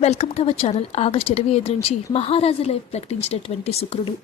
Welcome to our channel August ఇరవై ఐదు నుంచి మహారాజు లైఫ్ ప్రకటించినటువంటి శుక్రుడు.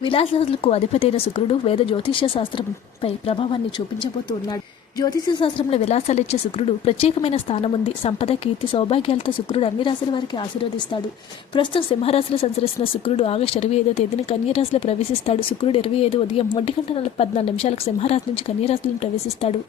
విలాసాలకు అధిపతైన శుక్రుడు వేద జ్యోతిష్య శాస్త్రంపై ప్రభావాన్ని చూపించబోతూ ఉన్నాడు జ్యోతిష శాస్త్రంలో విలాసాలిచ్చే శుక్రుడు ప్రత్యేకమైన స్థానం ఉంది సంపద కీర్తి సౌభాగ్యాలతో శుక్రుడు అన్ని రాశుల వారికి ఆశీర్వదిస్తాడు. ప్రస్తుతం సింహరాశిలో సంచరిస్తున్న శుక్రుడు ఆగస్టు ఇరవై ఐదో తేదీన కన్యరాశిలో ప్రవేశిస్తాడు. శుక్రుడు ఇరవై ఐదు ఉదయం ఒంటి గంట పద్నాలుగు నిమిషాలకు సింహరాశి నుంచి కన్యరాశిలో ప్రవేశిస్తాడు.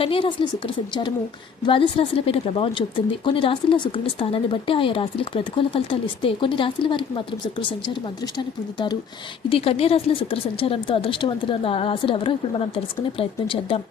కన్యరాశిలో శుక్ర సంచారము ద్వాదశ రాశులపైన ప్రభావం చూపుతుంది. కొన్ని రాశుల్లో శుక్రుడి స్థానాన్ని బట్టి ఆయా రాశులకు ప్రతికూల ఫలితాలు ఇస్తే కొన్ని రాశుల వారికి మాత్రం శుక్ర సంచారం అదృష్టాన్ని పొందుతారు. ఇది కన్యరాశిలో శుక్ర సంచారంతో అదృష్టవంతుల రాశులు ఎవరో ఇప్పుడు మనం తెలుసుకునే ప్రయత్నం చేద్దాం.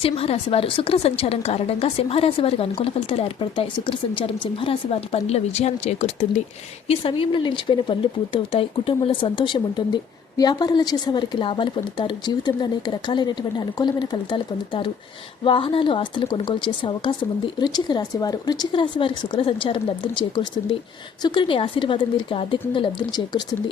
సింహరాశి వారు శుక్ర సంచారం కారణంగా సింహరాశి వారికి అనుకూల ఫలితాలు ఏర్పడతాయి. శుక్ర సంచారం సింహరాశి వారి పనుల విజయాన్ని చేకూరుతుంది. ఈ సమయంలో నిలిచిపోయిన పనులు పూర్తవుతాయి. కుటుంబంలో సంతోషం ఉంటుంది. వ్యాపారాలు చేసే వారికి లాభాలు పొందుతారు. జీవితంలో అనేక రకాలైనటువంటి అనుకూలమైన ఫలితాలు పొందుతారు. వాహనాలు ఆస్తులు కొనుగోలు చేసే అవకాశం ఉంది. వృచ్చిక రాశివారు వృచ్చిక రాశి వారికి శుక్ర సంచారం లబ్ధిని చేకూరుస్తుంది. శుక్రుని ఆశీర్వాదం వీరికి ఆర్థికంగా లబ్ధిని చేకూరుస్తుంది.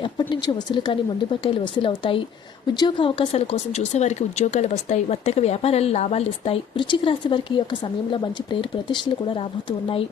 ఎప్పటి నుంచో వసూలు కానీ మొండిపక్కాయలు వసూలు అవుతాయి ఉద్యోగ అవకాశాల కోసం చూసేవారికి ఉద్యోగాలు వస్తాయి. వర్తక వ్యాపారాలు లాభాలు ఇస్తాయి. వృచ్చిక రాశి వారికి ఈ యొక్క సమయంలో మంచి ప్రేరు ప్రతిష్టలు కూడా రాబోతూ ఉన్నాయి.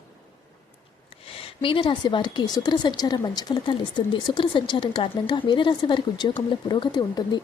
మీనరాశి వారికి శుక్ర సంచారం మంచి ఫలితాలు ఇస్తుంది. శుక్ర సంచారం కారణంగా మీనరాశి వారికి ఉద్యోగంలో పురోగతి ఉంటుంది.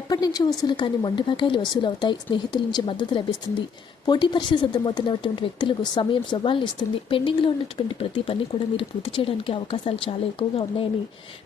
ఎప్పటి నుంచి వసూలు కానీ మొండి బకాయిలు వసూలు అవుతాయి స్నేహితుల నుంచి మద్దతు లభిస్తుంది. పోటీ పరీక్ష సిద్ధమవుతున్నటువంటి వ్యక్తులకు సమయం సవాళ్ళు ఇస్తుంది. పెండింగ్లో ఉన్నటువంటి ప్రతి పని కూడా మీరు పూర్తి చేయడానికి అవకాశాలు చాలా ఎక్కువగా ఉన్నాయని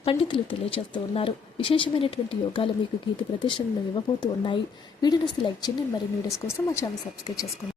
పండితులు తెలియజేస్తూ ఉన్నారు. విశేషమైనటువంటి యోగాలు మీకు కీర్తి ప్రతిష్టలను ఇవ్వబోతూ ఉన్నాయి. వీడియోస్ లైక్ చేయండి. మరి వీడియోస్ కోసం మా ఛానల్ సబ్స్క్రైబ్ చేసుకోండి.